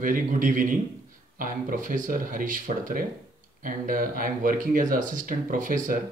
Very good evening. I am Professor Harish Phadtare and uh, I am working as assistant professor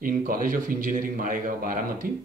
in College of Engineering Malegaon Baramati.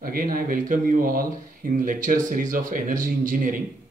Again, I welcome you all in lecture series of energy engineering.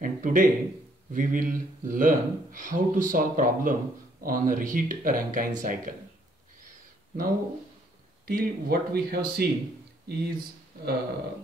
And today we will learn how to solve problem on reheat Rankine cycle. Now, till what we have seen is uh,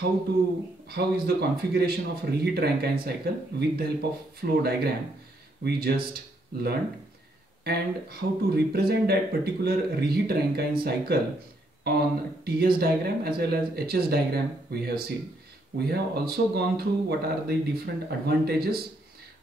how to how is the configuration of reheat Rankine cycle with the help of flow diagram we just learned and how to represent that particular reheat Rankine cycle on TS diagram as well as HS diagram we have seen. We have also gone through what are the different advantages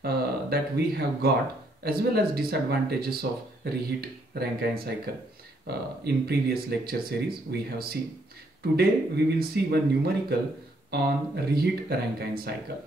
uh, that we have got as well as disadvantages of reheat Rankine cycle uh, in previous lecture series we have seen. Today we will see one numerical on reheat Rankine cycle.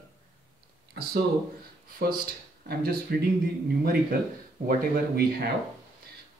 So first I'm just reading the numerical whatever we have.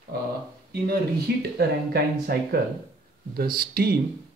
Uh, in a reheat Rankine cycle the steam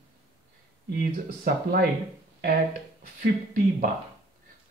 is supplied at 50 bar.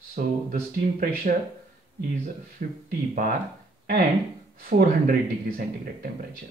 So the steam pressure is 50 bar and 400 degree centigrade temperature.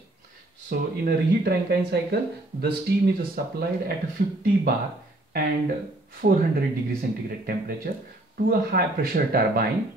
So in a reheat Rankine cycle, the steam is supplied at 50 bar and 400 degree centigrade temperature to a high pressure turbine.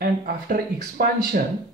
And after expansion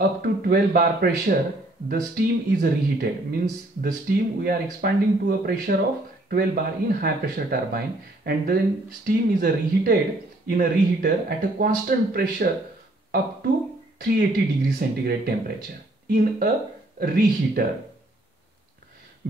up to 12 bar pressure the steam is reheated. Means the steam we are expanding to a pressure of 12 bar in high pressure turbine. And then steam is reheated in a reheater at a constant pressure up to 380 degree centigrade temperature. In a reheater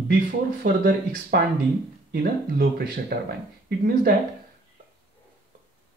before further expanding in a low pressure turbine. It means that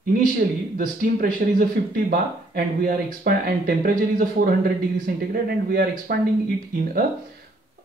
initially the steam pressure is a 50 bar and we are expand and temperature is a 400 degree centigrade and we are expanding it in a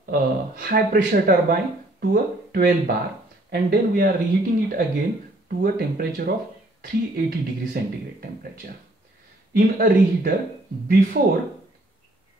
uh, high pressure turbine to a 12 bar and then we are reheating it again to a temperature of 380 degree centigrade temperature in a reheater before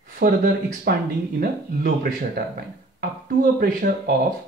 further expanding in a low pressure turbine up to a pressure of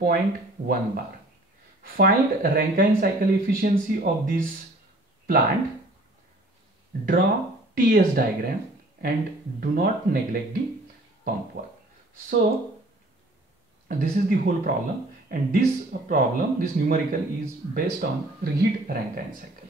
0.1 bar. Find Rankine cycle efficiency of this plant. Draw TS diagram and do not neglect the pump work. So this is the whole problem and this problem, this numerical is based on reheat Rankine cycle.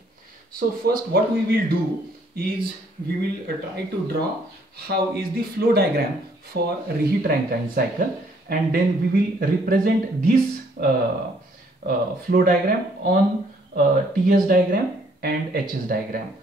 So first what we will do is we will try to draw how is the flow diagram for reheat Rankine cycle and then we will represent this uh, uh, flow diagram on uh, TS diagram and HS diagram.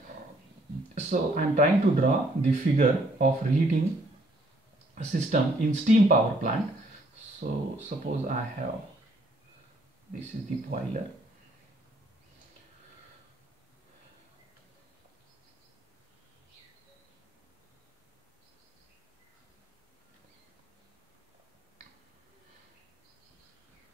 So I am trying to draw the figure of reheating system in steam power plant. So suppose I have this is the boiler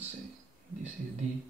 see. This is the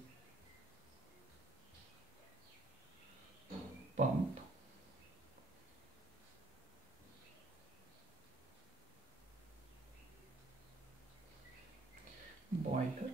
pump boiler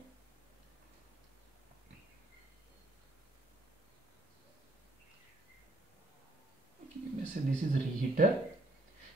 you may say this is reheater.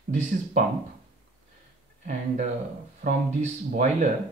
This is pump. And uh, from this boiler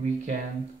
we can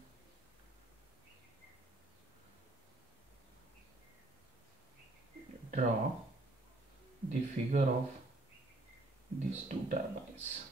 draw the figure of these two turbines.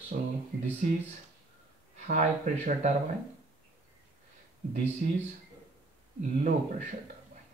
So this is high pressure turbine. This is low pressure turbine.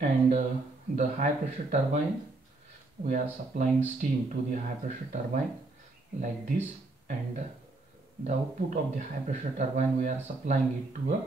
And uh, the high pressure turbine we are supplying steam to the high pressure turbine like this and the output of the high pressure turbine we are supplying it to a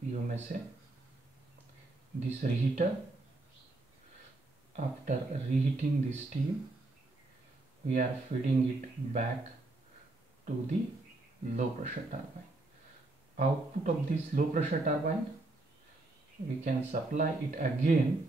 you may say this reheater after reheating the steam we are feeding it back to the low pressure turbine. Output of this low pressure turbine we can supply it again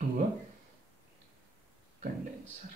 to a condenser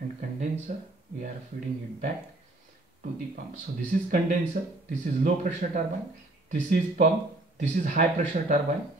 and condenser we are feeding it back to the pump. So this is condenser this is low pressure turbine this is pump this is high pressure turbine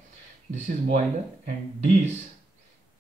this is boiler and this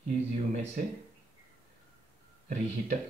is you may say reheater.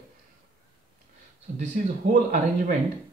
So this is whole arrangement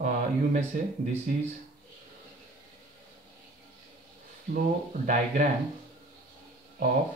uh, you may say this is flow diagram of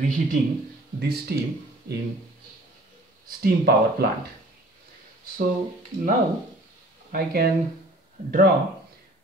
reheating this steam in steam power plant. So now I can draw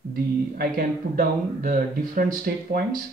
the I can put down the different state points.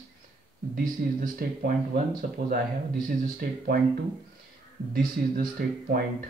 This is the state point 1 suppose I have this is the state point 2 this is the state point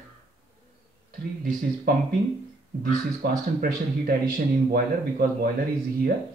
3 this is pumping this is constant pressure heat addition in boiler because boiler is here.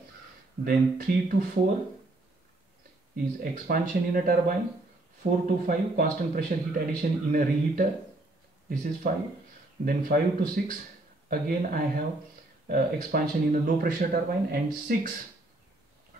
Then 3 to 4 is expansion in a turbine 4 to 5 constant pressure heat addition in a reheater. This is 5 then 5 to 6 again I have uh, expansion in a low pressure turbine and 6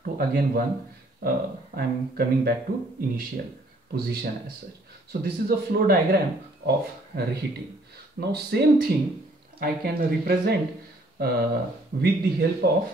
to again 1 uh, I'm coming back to initial position as such. So this is a flow diagram of reheating. Now same thing I can represent uh, with the help of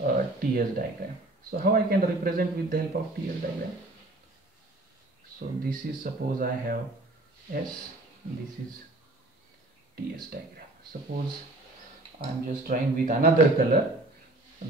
uh, TS diagram. So how I can represent with the help of TS diagram so this is suppose I have S this is TS diagram. Suppose I'm just trying with another color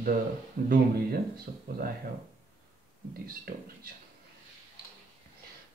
the dome region. Suppose I have this dome region.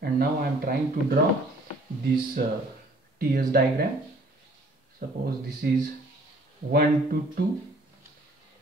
And now I'm trying to draw this uh, TS diagram. Suppose this is 1 to 2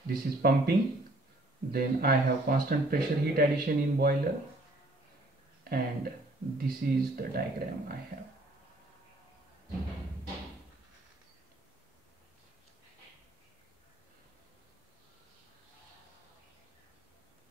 this is pumping. Then I have constant pressure heat addition in boiler and this is the diagram I have.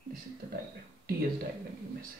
This is the diagram TS diagram you may say.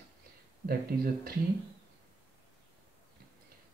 That is a 3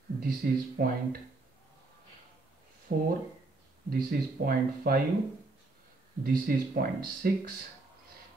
this is point 4 this is point 5 this is point 6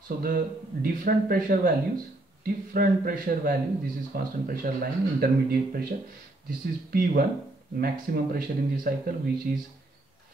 so the different pressure values different pressure value this is constant pressure line intermediate pressure. This is P1 maximum pressure in the cycle which is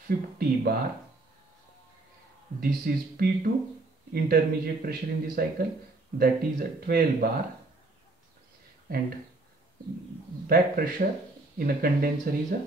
50 bar. This is P2 intermediate pressure in the cycle that is 12 bar. And back pressure in a condenser is a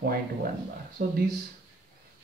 0.1 bar. So this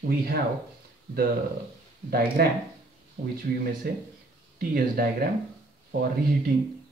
we have the diagram which we may say TS diagram for reheating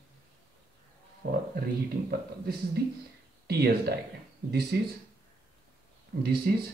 for reheating purpose. This is the TS diagram. This is this is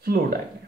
flow diagram.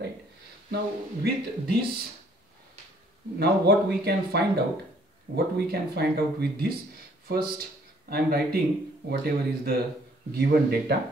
Right. Now with this now what we can find out what we can find out with this first I am writing whatever is the given data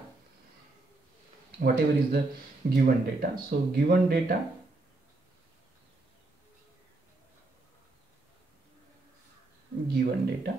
whatever is the given data. So given data given data.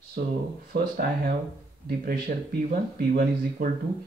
So first I have the pressure P1 P1 is equal to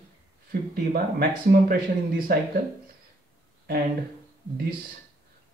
50 bar maximum pressure in this cycle. And this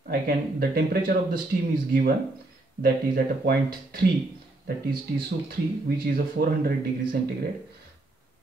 I can the temperature of the steam is given. That is at a point 3 that is T sub 3 which is a 400 degree centigrade.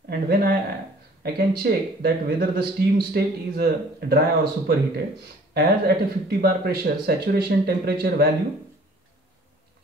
And when I I can check that whether the steam state is a dry or superheated. As at a 50 bar pressure saturation temperature value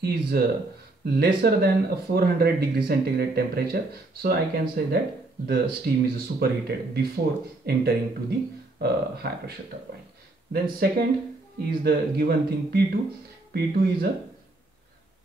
is uh, lesser than a 400 degree centigrade temperature. So I can say that the steam is superheated before entering to the uh, high pressure turbine. Then second is the given thing P2 P2 is a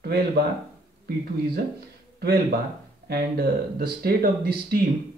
12 bar. P2 is a 12 bar. And uh, the state of the steam uh,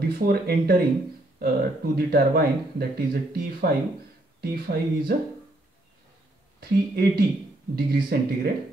before entering uh, to the turbine that is a T5 T5 is a 380 degree centigrade.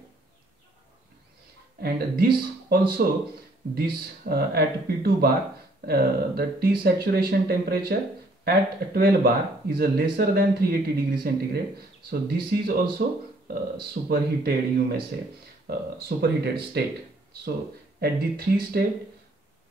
And this also this uh, at P2 bar uh, the T saturation temperature at 12 bar is a lesser than 380 degree centigrade. So this is also uh, superheated you may say uh, superheated state. So at the three state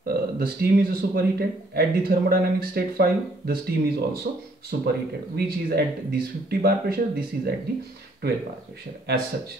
uh, the steam is superheated at the thermodynamic state 5 the steam is also superheated which is at this 50 bar pressure this is at the 12 bar pressure as such.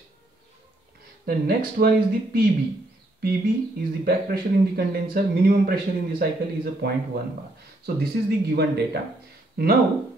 The next one is the pb pb is the back pressure in the condenser. Minimum pressure in the cycle is a 0.1 bar. So this is the given data. Now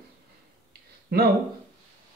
now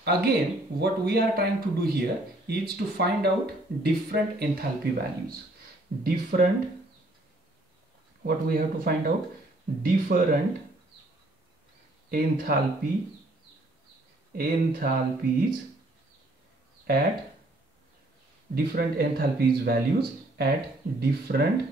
again what we are trying to do here is to find out different enthalpy values. Different what we have to find out. Different enthalpy enthalpies at different enthalpies values at different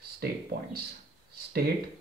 state points state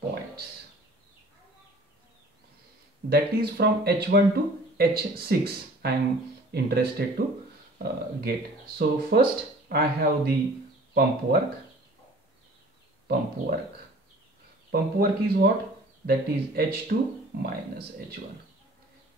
points. That is from h1 to h6 i am interested to uh, get. So first i have the pump work pump work. Pump work is what? That is h2 minus h1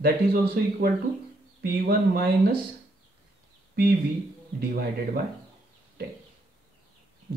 that is also equal to p1 minus pv divided by 10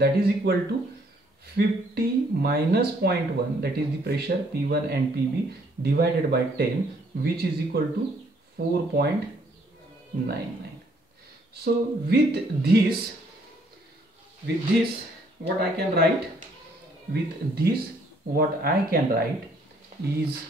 that is equal to 50 minus 0.1 that is the pressure p1 and pb divided by 10 which is equal to 4.99 so with this with this what I can write with this what I can write is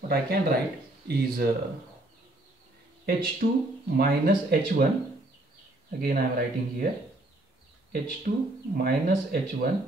what I can write is uh, H2 minus H1 again I am writing here. H2 minus H1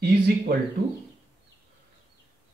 is equal to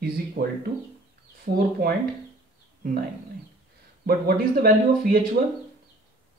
is equal to 4.99 but what is the value of EH1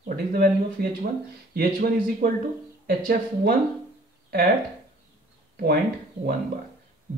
what is the value of EH1 EH1 is equal to HF1 at 0.1 bar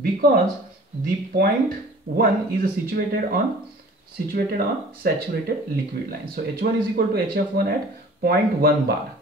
because the point 1 is situated on situated on saturated liquid line. So H1 is equal to HF1 at 0.1 bar.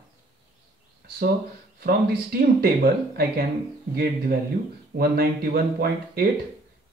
So from the steam table I can get the value 191.8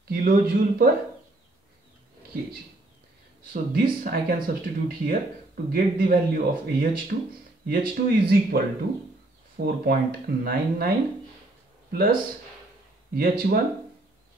kilojoule per kg. So this I can substitute here to get the value of AH2. AH2 is equal to 4.99 plus H1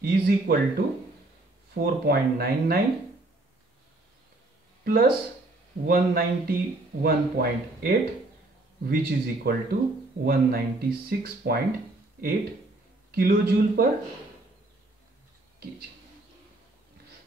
is equal to 4.99 plus 191.8 which is equal to 196.8 kilojoule per kg.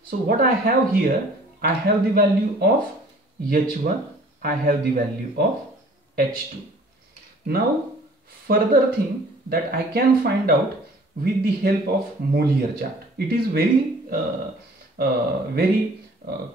So what I have here, I have the value of H1, I have the value of H2. Now further thing that I can find out with the help of Mollier chart. It is very uh, uh, very uh,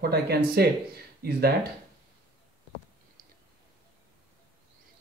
what I can say is that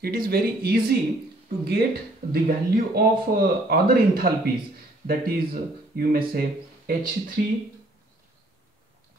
it is very easy to get the value of uh, other enthalpies that is you may say H3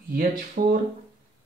H4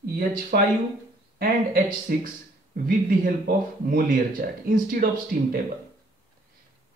H5 and H6 with the help of Mollier chart instead of steam table.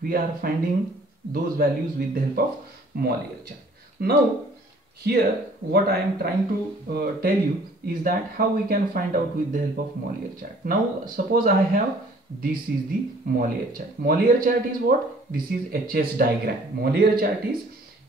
We are finding those values with the help of Mollier chart. Now here what I am trying to uh, tell you is that how we can find out with the help of Mollier chart. Now suppose I have this is the Mollier chart. Mollier chart is what? This is HS diagram. Mollier chart is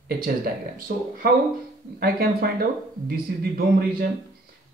HS diagram. So how I can find out? This is the dome region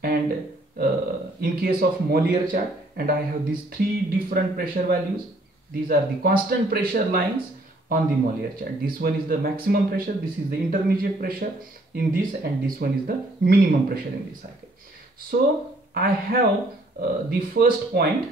and uh, in case of Mollier chart and I have these three different pressure values. These are the constant pressure lines on the Mollier chart. This one is the maximum pressure, this is the intermediate pressure in this and this one is the minimum pressure in this cycle. So I have uh, the first point,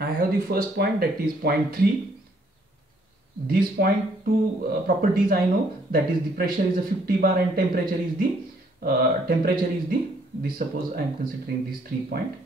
I have the first point that is point 3. These point two uh, properties I know that is the pressure is a 50 bar and temperature is the uh, temperature is the this suppose I am considering this three point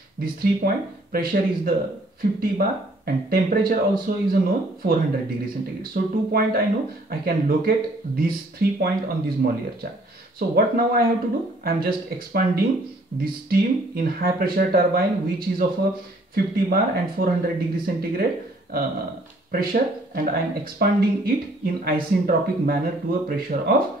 this three point pressure is the 50 bar and temperature also is a known 400 degree centigrade. So two point I know I can locate these three point on this Mollier chart. So what now I have to do? I am just expanding the steam in high pressure turbine which is of a 50 bar and 400 degree centigrade uh, pressure and I am expanding it in isentropic manner to a pressure of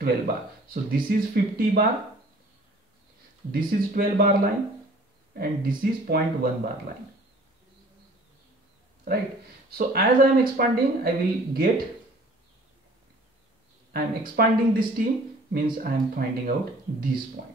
12 bar. So this is 50 bar, this is 12 bar line and this is 0.1 bar line. Right? So as i am expanding i will get i am expanding this steam means i am finding out this point.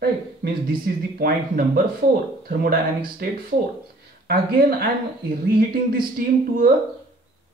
Right? Means this is the point number 4 thermodynamic state 4 again i am reheating this steam to a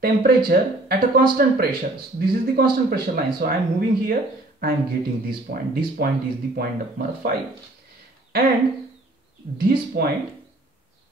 temperature at a constant pressure. So this is the constant pressure line. So i am moving here. I am getting this point. This point is the point number 5 and this point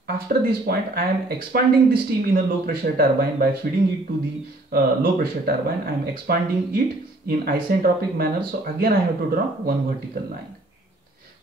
after this point I am expanding the steam in a low pressure turbine by feeding it to the uh, low pressure turbine. I am expanding it in isentropic manner. So again I have to draw one vertical line.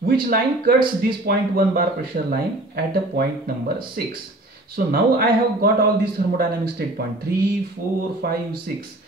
Which line cuts this point 1 bar pressure line at a point number 6 so now I have got all these thermodynamic state point 3 4 5 6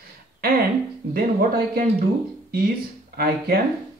and then what I can do is I can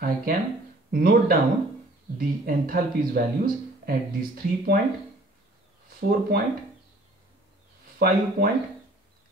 I can note down the enthalpies values at these 3 point, 4 point, 5 point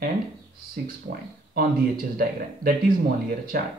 and 6 point on the HS diagram. That is Mollier chart.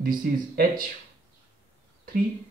This is H3,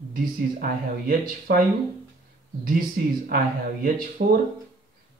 this is I have H5, this is I have H4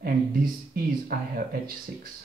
and this is I have H6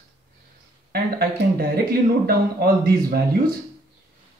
and I can directly note down all these values.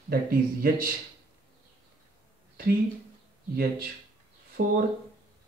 That is H3 H4,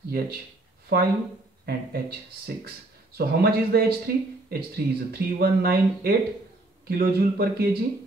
H5 and H6. So how much is the H3? H3 is 3198 kilojoule per kg.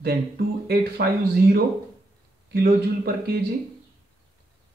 Then 2850 kilojoule per kg.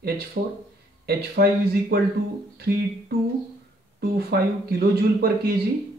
H4. H5 is equal to 3225 kilojoule per kg.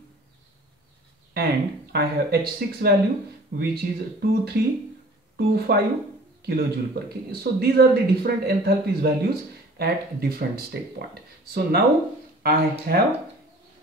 And I have H6 value which is 2325 kilojoule per kg. So these are the different enthalpies values at different state point. So now I have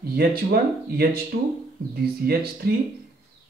H1, H2, this H3,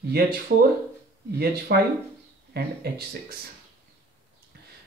H4, H5 and H6.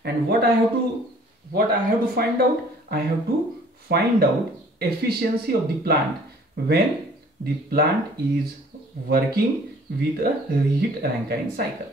And what I have to what I have to find out? I have to find out efficiency of the plant when the plant is working with a reheat Rankine cycle.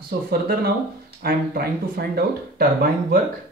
So further now I am trying to find out turbine work.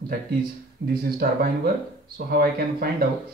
That is this is turbine work. So how I can find out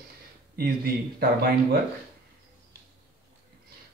is the turbine work.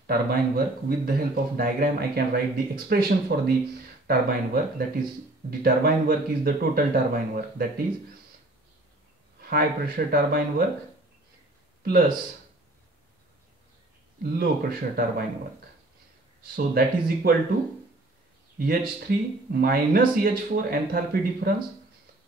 Turbine work with the help of diagram I can write the expression for the turbine work. That is the turbine work is the total turbine work. That is high pressure turbine work plus low pressure turbine work so that is equal to H3 minus H4 enthalpy difference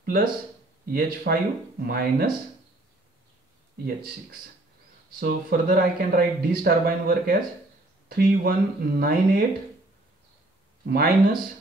plus H5 minus H6. So further I can write this turbine work as 3198 minus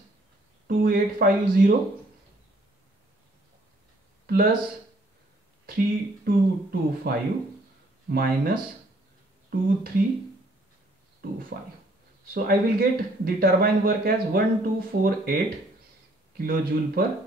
2850 plus 3225 minus 2325. So I will get the turbine work as 1248 kilojoule per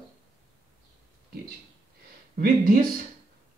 kg. With this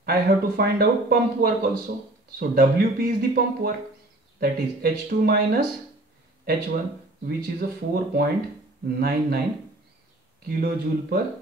I have to find out pump work also. So WP is the pump work that is H2 minus H1 which is a 4.99 kilojoule per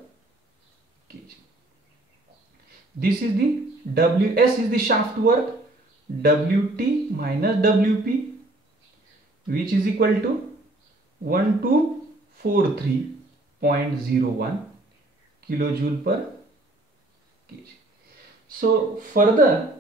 kg. This is the WS is the shaft work WT minus WP which is equal to 1243.01 kilojoule per kg. So further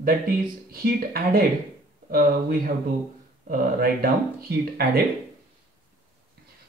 that is heat added uh, we have to uh, write down heat added.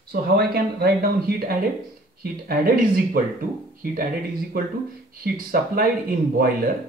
So how I can write down heat added? Heat added is equal to heat added is equal to heat supplied in boiler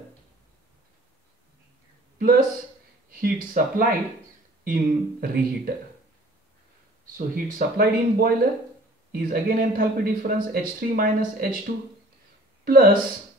plus heat supplied in reheater. So heat supplied in boiler is again enthalpy difference H3 minus H2 plus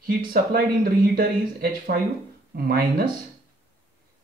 heat supplied in reheater is H5 minus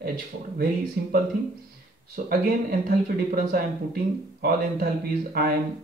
H4. Very simple thing. So again enthalpy difference I am putting all enthalpies I am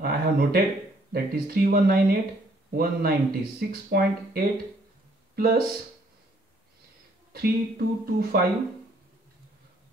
I have noted that is 3198 196.8 plus 3225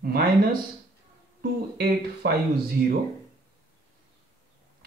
minus 2850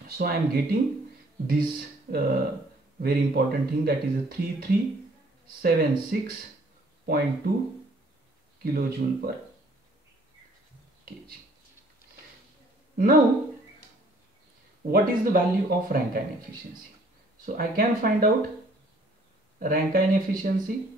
so I am getting this uh, very important thing that is a 3376.2 kilojoule per kg. Now, what is the value of Rankine efficiency? So I can find out Rankine efficiency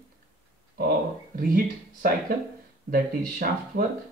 or reheat cycle that is shaft work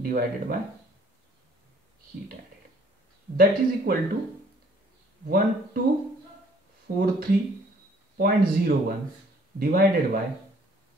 divided by heat added. That is equal to 1243.01 divided by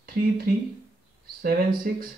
3376.2.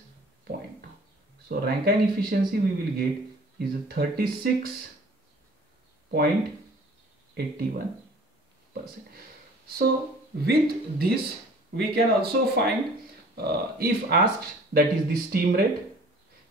So Rankine efficiency we will get is 36.81 percent. So with this we can also find uh, if asked that is the steam rate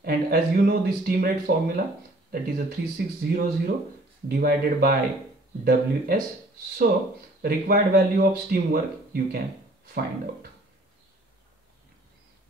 and as you know the steam rate formula that is a 3600 divided by Ws. So required value of steam work you can find out.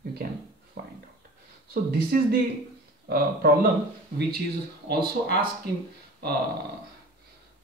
You can find out. So this is the uh, problem which is also asked in uh,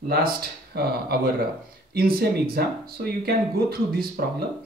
last uh, our uh, INSEM exam. So you can go through this problem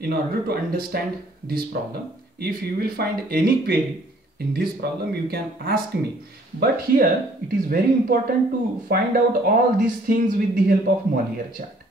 in order to understand this problem. If you will find any query in this problem you can ask me but here it is very important to find out all these things with the help of Mollier chart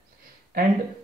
and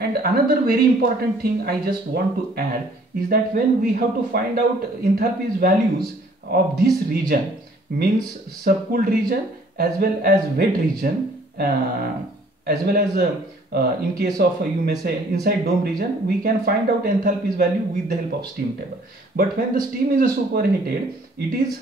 and another very important thing I just want to add is that when we have to find out enthalpy's values of this region means subcooled region as well as wet region uh, as well as uh, uh, in case of uh, you may say inside dome region we can find out enthalpy's value with the help of steam table but when the steam is superheated it is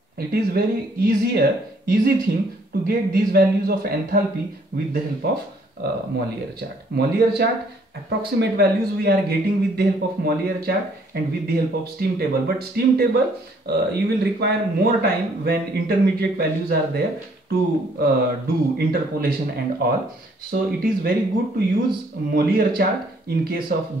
it is very easier easy thing to get these values of enthalpy with the help of uh, Mollier chart. Mollier chart approximate values we are getting with the help of Mollier chart and with the help of steam table but steam table uh, you will require more time when intermediate values are there to uh, do interpolation and all. So it is very good to use Mollier chart in case of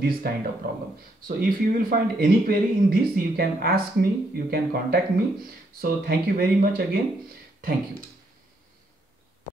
this kind of problem. So if you will find any query in this you can ask me you can contact me. So thank you very much again. Thank you